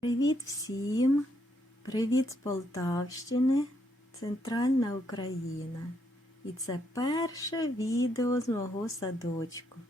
Привіт всім! Привіт з Полтавщини, Центральна Україна. І це перше відео з мого садочку.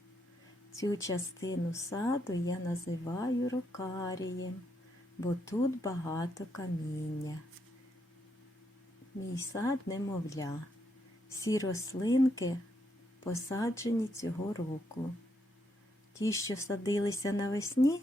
Цю частину саду я називаю рокарієм, бо тут багато каміння. Мій сад немовля. Всі рослинки посаджені цього року. Ті, що садилися навесні,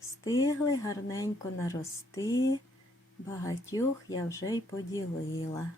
встигли гарненько нарости, багатьох я вже й поділила.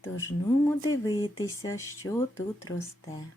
Тож нумо дивитися, що тут росте.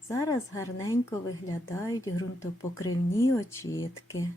Зараз гарненько виглядають ґрунтопокривні очітки.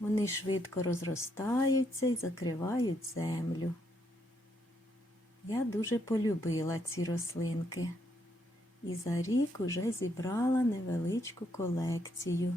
Вони швидко розростаються і закривають землю. Я дуже полюбила ці рослинки і за рік уже зібрала невеличку колекцію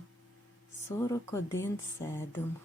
41 седум.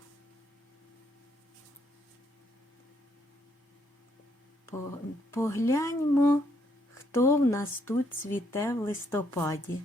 Погляньмо, хто в нас тут цвіте в листопаді.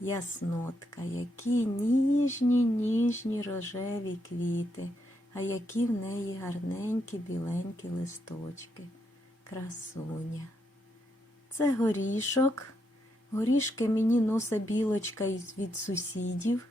Яснотка, які ніжні, ніжні рожеві квіти, а які в неї гарненькі біленькі листочки. Красуня. Це горішок. Горішки мені носа білочка від сусідів.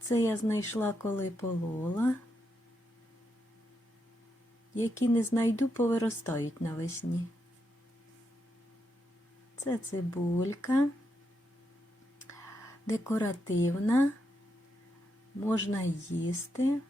Це я знайшла, коли полола. Які не знайду, повиростають навесні. Це цибулька. Декоративна. Можна їсти.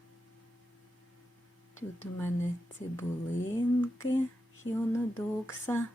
Тут у мене цибулинки хіонодокса.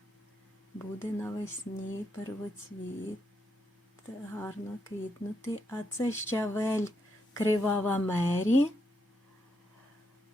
Буде навесні первоцвіт, гарно квітнути. А це щавель кривава мері,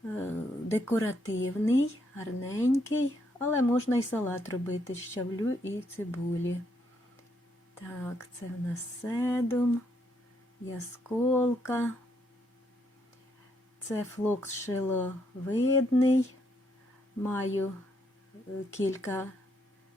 е, декоративний, гарненький, але можна і салат робити з щавлю і цибулі. Так, це в нас седум, ясколка. Це флокс шиловидний. Маю е, кілька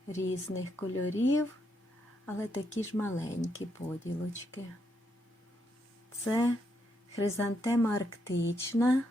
різних кольорів, але такі ж маленькі поділочки. Це хризантема арктична,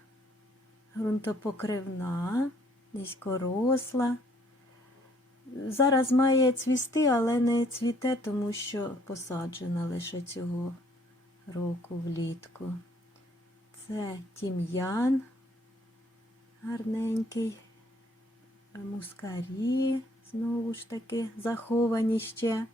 ґрунтопокривна, низькоросла. Зараз має цвісти, але не цвіте, тому що посаджена лише цього року влітку. Це тім'ян гарненький, мускарі, знову ж таки, заховані ще,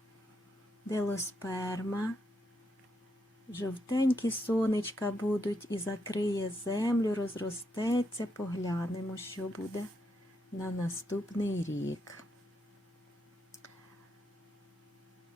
делосперма. Жовтенькі сонечка будуть і закриє землю, розростеться, поглянемо, що буде на наступний рік.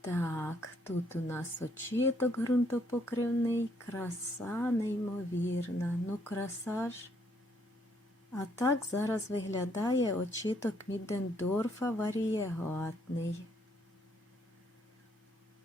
Так, тут у нас очіток ґрунтопокривний, краса неймовірна. Ну, краса ж. А так зараз виглядає очіток Мідендорфа варієгатний.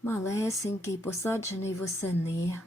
Малесенький, посаджений восени.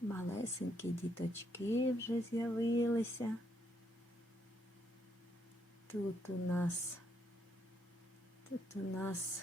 Малесенькі діточки вже з'явилися. Тут у нас, тут у нас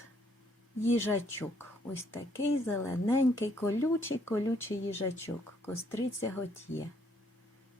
їжачок. Ось такий зелененький, колючий, колючий їжачок. Костриця готє.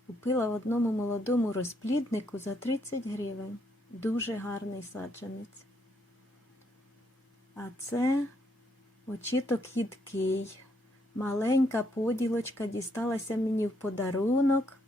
Купила в одному молодому розпліднику за 30 гривень. Дуже гарний саджанець. А це очіток їдкий. Маленька поділочка дісталася мені в подарунок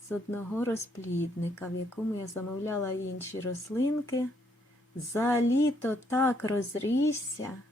з одного розплідника, в якому я замовляла інші рослинки. За літо так розрісся.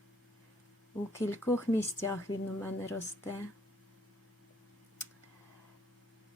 У кількох місцях він у мене росте.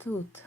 Тут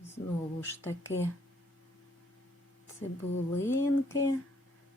знову ж таки цибулинки.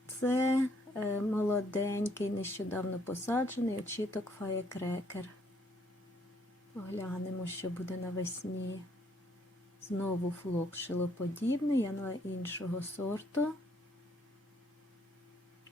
Це е, молоденький, нещодавно посаджений очіток фаєкрекер. Поглянемо, що буде навесні. Знову флок шилоподібний, але іншого сорту.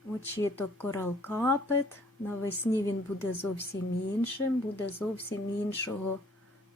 Очіток корал капет. Навесні він буде зовсім іншим, буде зовсім іншого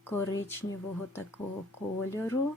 коричневого такого кольору.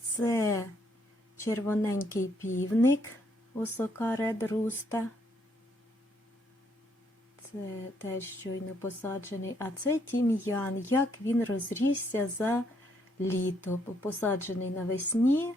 Це червоненький півник осока Ред Руста. Це теж щойно посаджений. А це тім'ян, як він розрісся за літо. Посаджений навесні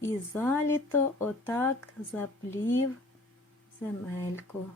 і за літо отак заплів земельку.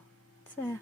Це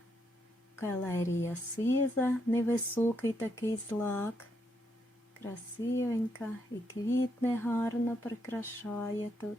калерія сиза, невисокий такий злак. Красивенька і квітне гарно прикрашає тут.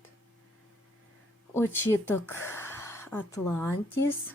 Очіток Атлантіс.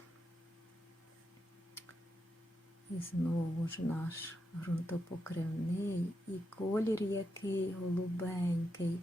І знову ж наш ґрунтопокривний, і колір який голубенький.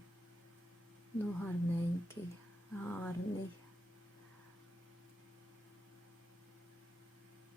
Ну, гарненький, гарний.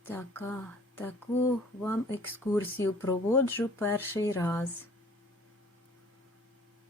Така, таку вам екскурсію проводжу перший раз.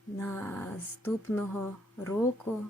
Наступного року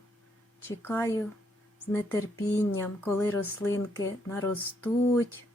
чекаю з нетерпінням, коли рослинки наростуть,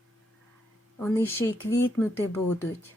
вони ще й квітнути будуть.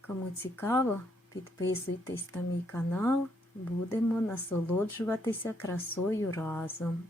Кому цікаво, підписуйтесь на мій канал, будемо насолоджуватися красою разом.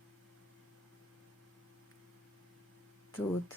Тут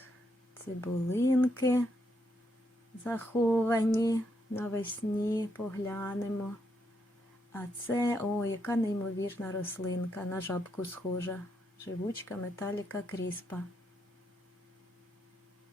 цибулинки заховані навесні, поглянемо. А це, о, яка неймовірна рослинка, на жабку схожа. Живучка металіка кріспа.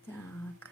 Так,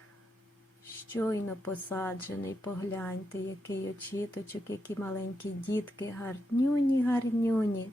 щойно посаджений, погляньте, який очіточок, які маленькі дітки, гарнюні, гарнюні.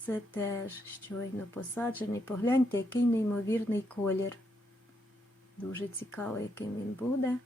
Це теж щойно посаджений. Погляньте, який неймовірний колір. Дуже цікаво, яким він буде.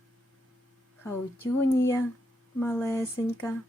Хаутюнія малесенька.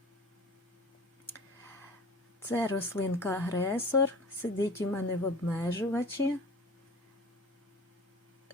Це рослинка агресор. Сидить у мене в обмежувачі.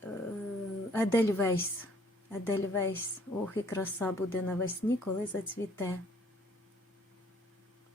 Е, Едельвейс. Едельвейс. Ох, і краса буде навесні, коли зацвіте.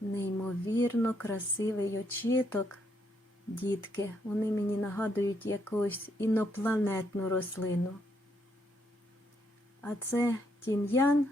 Неймовірно красивий очіток, дітки. Вони мені нагадують якусь інопланетну рослину. А це тім'ян,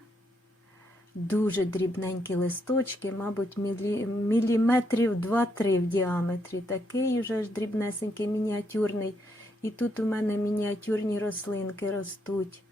дуже дрібненькі листочки, мабуть, мілі... міліметрів 2-3 в діаметрі. Такий вже ж дрібнесенький, мініатюрний. І тут у мене мініатюрні рослинки ростуть.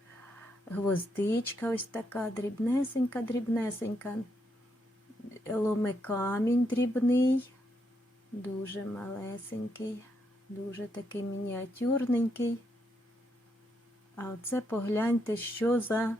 Гвоздичка ось така дрібнесенька, дрібнесенька. Ломикамінь дрібний, дуже малесенький, дуже такий мініатюрненький. А оце погляньте, що за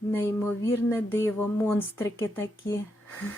неймовірне диво, монстрики такі.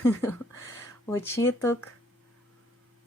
Очіток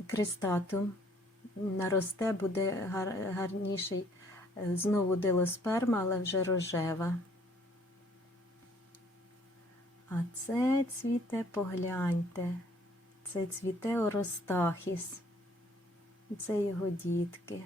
кристатум. Наросте, буде гар, гарніший. Знову дилосперма, але вже рожева. А це цвіте, погляньте, це цвіте Оростахіс. Це його дітки.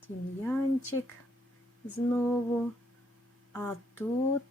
Тім'янчик знову. А тут,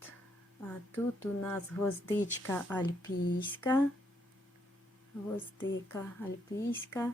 а тут у нас гвоздичка альпійська. Гвоздика альпійська,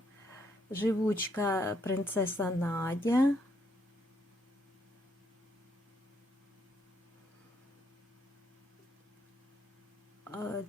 живучка принцеса Надя.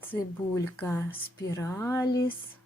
Цибулька спіраліс,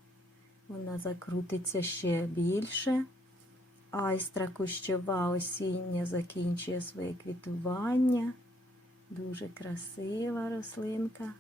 вона закрутиться ще більше. Айстра кущова осіння закінчує своє квітування. Дуже красива рослинка.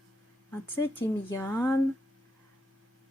А це тім'ян.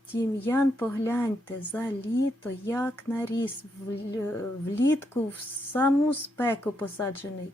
Тім'ян, погляньте, за літо, як наріс, влітку в саму спеку посаджений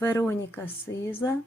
Вероніка Сиза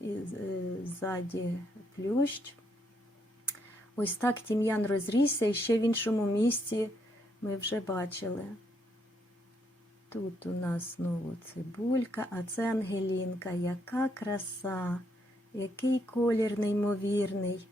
і ззаді плющ. Ось так тім'ян розрісся і ще в іншому місці ми вже бачили. Тут у нас знову цибулька, а це Ангелінка. Яка краса, який колір неймовірний.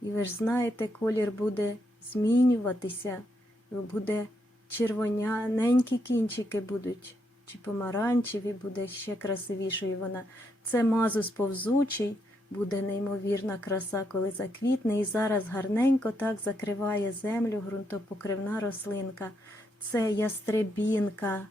І ви ж знаєте, колір буде змінюватися, буде червоняненькі кінчики будуть чи помаранчеві, буде ще красивішою вона. Це мазус повзучий, буде неймовірна краса, коли заквітне. І зараз гарненько так закриває землю ґрунтопокривна рослинка. Це ястребінка.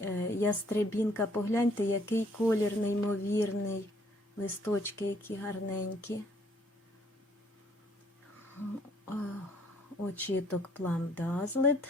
Е, ястребінка, погляньте, який колір неймовірний. Листочки, які гарненькі. Очіток плам Дазлет.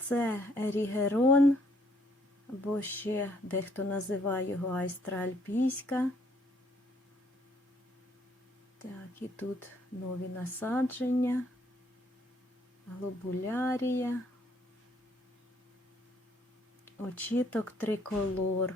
Це ерігерон, або ще дехто називає його айстра альпійська. Так, і тут нові насадження, глобулярія, очіток триколор.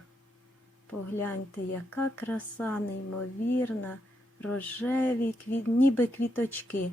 Погляньте, яка краса неймовірна, рожеві, квіт, ніби квіточки.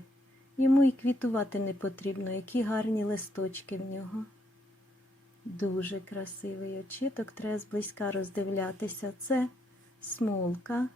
Йому і квітувати не потрібно, які гарні листочки в нього. Дуже красивий очіток, треба зблизька роздивлятися. Це смолка.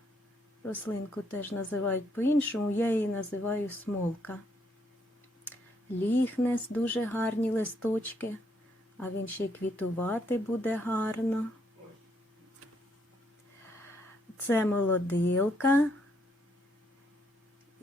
Рослинку теж називають по-іншому, я її називаю смолка. Ліхнес, дуже гарні листочки, а він ще й квітувати буде гарно. Це молодилка.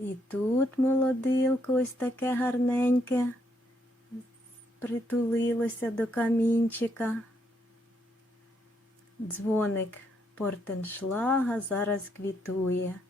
І тут молодилко ось таке гарненьке, притулилося до камінчика. Дзвоник портеншлага зараз квітує.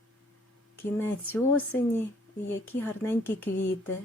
Кінець осені і які гарненькі квіти.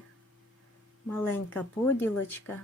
Маленька поділочка.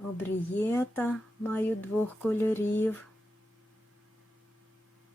Обрієта маю двох кольорів.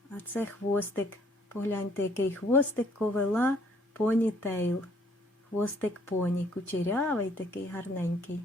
А це хвостик. Погляньте, який хвостик ковила понітейл. Хвостик поні, кучерявий такий гарненький.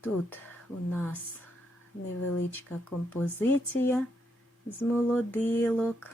Тут у нас невеличка композиція з молодилок.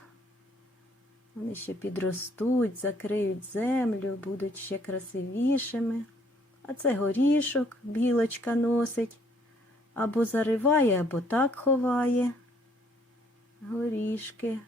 Вони ще підростуть, закриють землю, будуть ще красивішими. А це горішок, білочка носить, або зариває, або так ховає. Горішки.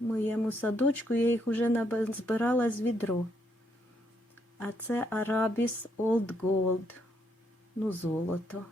В моєму садочку я їх вже збирала з відро. А це Arabis Old Gold. Ну, золото.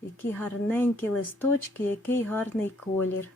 Які гарненькі листочки, який гарний колір.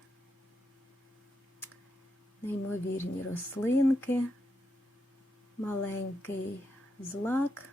Неймовірні рослинки, маленький злак.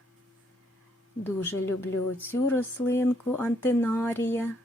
Дуже люблю цю рослинку, антинарія.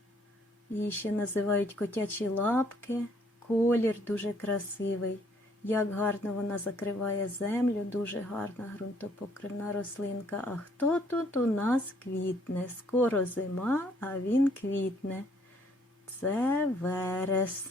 Її ще називають котячі лапки. Колір дуже красивий. Як гарно вона закриває землю, дуже гарна ґрунтопокривна рослинка. А хто тут у нас квітне? Скоро зима, а він квітне. Це верес.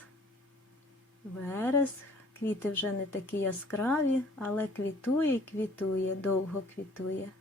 Верес. Квіти вже не такі яскраві, але квітує і квітує, довго квітує.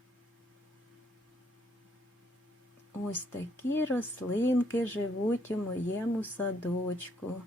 Ось такі рослинки живуть у моєму садочку.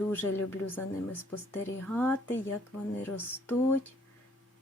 Дуже люблю за ними спостерігати, як вони ростуть.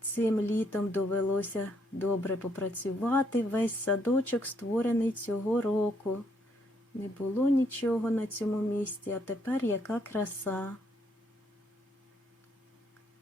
Цим літом довелося добре попрацювати. Весь садочок створений цього року. Не було нічого на цьому місці, а тепер яка краса.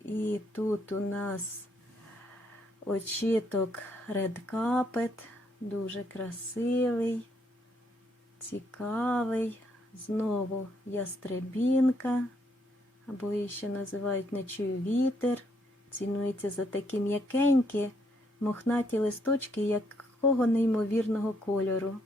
І тут у нас очіток Carpet, дуже красивий, цікавий. Знову ястребінка, або її ще називають нечую вітер. Цінується за такі м'якенькі, мохнаті листочки, якого неймовірного кольору.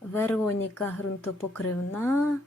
Вероніка ґрунтопокривна,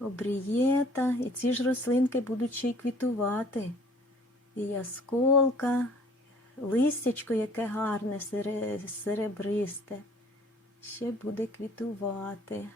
обрієта. І ці ж рослинки будуть ще й квітувати. І ясколка, листячко, яке гарне, серебристе ще буде квітувати.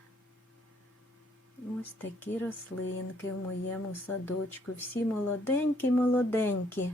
Ось такі рослинки в моєму садочку. Всі молоденькі-молоденькі.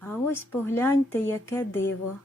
А ось погляньте, яке диво.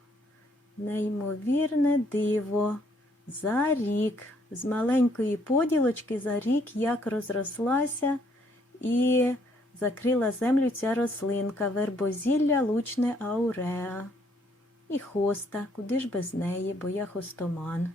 Неймовірне диво. За рік, з маленької поділочки за рік як розрослася і закрила землю ця рослинка, вербозілля лучне ауреа. І хоста, куди ж без неї, бо я хостоман.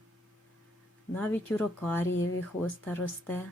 Навіть у рокарієві хоста росте.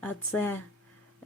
А це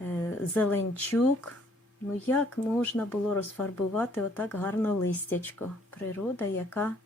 е, зеленчук. Ну, як можна було розфарбувати отак гарно листячко? Природа, яка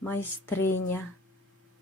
майстриня.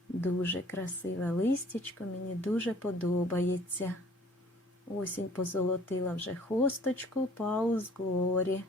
Дуже красиве листячко, мені дуже подобається. Осінь позолотила вже хосточку, пауз глорі.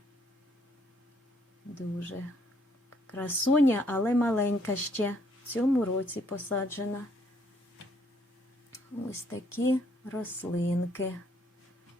Дуже Красуня, але маленька ще в цьому році посаджена. Ось такі рослинки.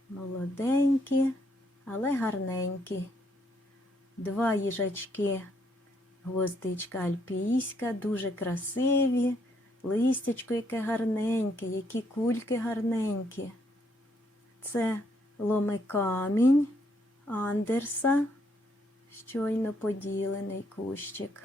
Молоденькі, але гарненькі. Два їжачки, гвоздичка альпійська, дуже красиві, листячко яке гарненьке, які кульки гарненькі. Це ломикамінь Андерса, щойно поділений кущик.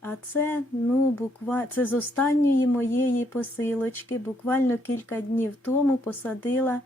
А це, ну, буква... це з останньої моєї посилочки. Буквально кілька днів тому посадила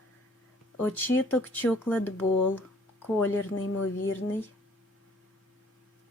очіток чокладбол, колір неймовірний.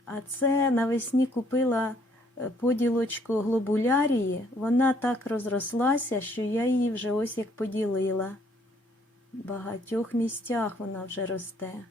А це навесні купила е, поділочку глобулярії. Вона так розрослася, що я її вже ось як поділила. В багатьох місцях вона вже росте.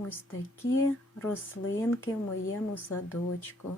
Ось такі рослинки в моєму садочку.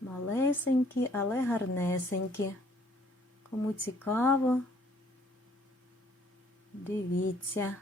Малесенькі, але гарнесенькі. Кому цікаво, дивіться.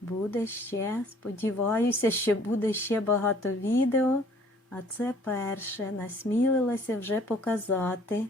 Буде ще, сподіваюся, що буде ще багато відео, а це перше насмілилася вже показати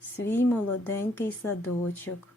свій молоденький садочок.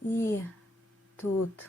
І тут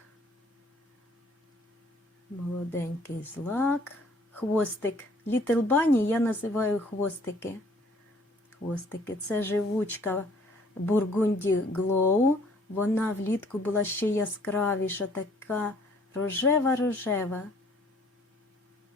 молоденький злак, хвостик. Літл Бані я називаю хвостики. Хвостики. Це живучка Бургунді Глоу. Вона влітку була ще яскравіша, така рожева-рожева.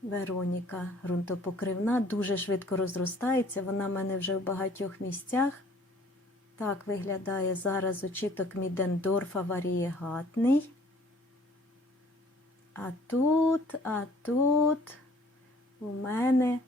Вероніка ґрунтопокривна, дуже швидко розростається. Вона в мене вже в багатьох місцях. Так виглядає зараз очіток Мідендорфа варієгатний. А тут, а тут у мене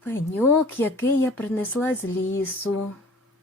пеньок, який я принесла з лісу.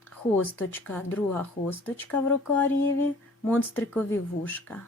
Хосточка, друга хосточка в рокарієві, монстрикові вушка.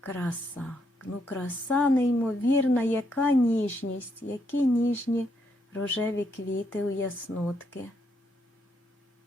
Краса. Ну, краса неймовірна, яка ніжність, які ніжні рожеві квіти у яснотки.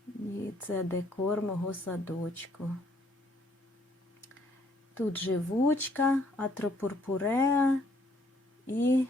І це декор мого садочку. Тут живучка, атропурпуреа і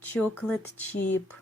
чоклет чіп.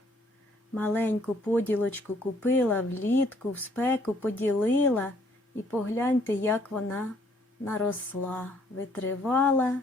Маленьку поділочку купила влітку, в спеку поділила і погляньте, як вона наросла. Витривала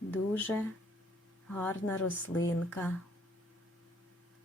дуже гарна рослинка.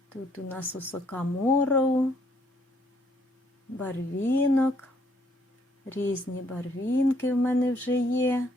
Тут у нас осока мороу, барвінок, різні барвінки в мене вже є.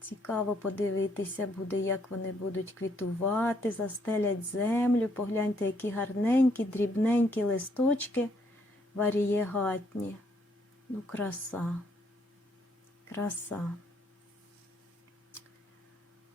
Цікаво подивитися буде, як вони будуть квітувати, застелять землю. Погляньте, які гарненькі, дрібненькі листочки варієгатні. Ну, краса, краса.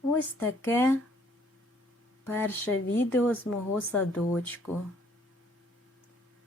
Ось таке перше відео з мого садочку.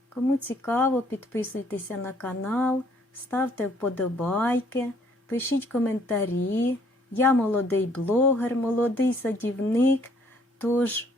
Кому цікаво, підписуйтеся на канал, ставте вподобайки, пишіть коментарі. Я молодий блогер, молодий садівник, тож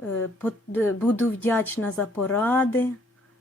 е, буду вдячна за поради,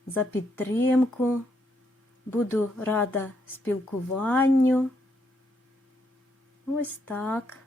за підтримку, буду рада спілкуванню. Ось так.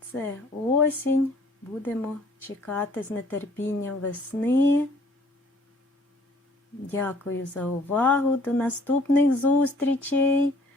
Це осінь. Будемо чекати з нетерпінням весни. Дякую за увагу. До наступних зустрічей!